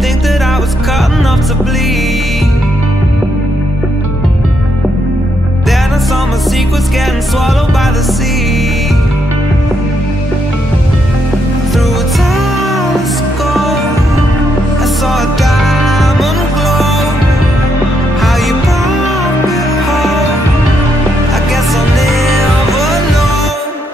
think that I was cut enough to bleed. Then I saw my secrets getting swallowed by the sea.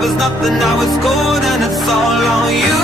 was nothing, now it's gold and it's all on you.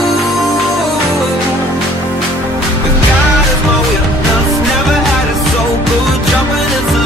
But God is my witness, never had it so good Jumping in into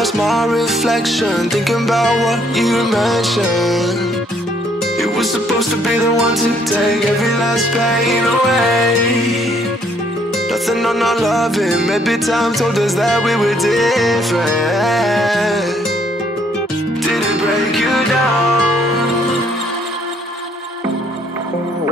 lost my reflection. Thinking about what you mentioned. It was supposed to be the one to take every last pain away. Nothing on our loving. Maybe time told us that we were different. Did it break you down?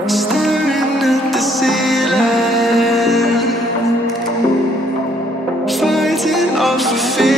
Staring at the ceiling. Fighting off the fear.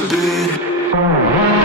to be.